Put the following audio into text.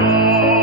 Lord.